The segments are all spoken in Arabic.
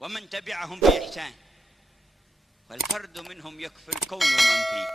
ومن تبعهم بإحسان. والفرد منهم يكفي الكون ومن فيه.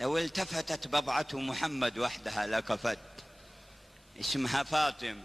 لو التفتت بضعة محمد وحدها لكفت. اسمها فاطمة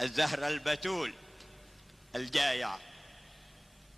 الزهرة البتول الجايعة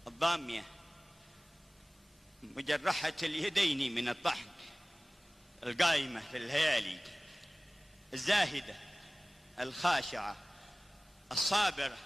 الضامية مجرحة اليدين من الطحن القائمة في الليالي الزاهدة الخاشعة الصابرة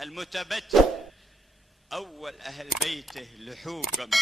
المتبتل. أول أهل بيته لحوقا به.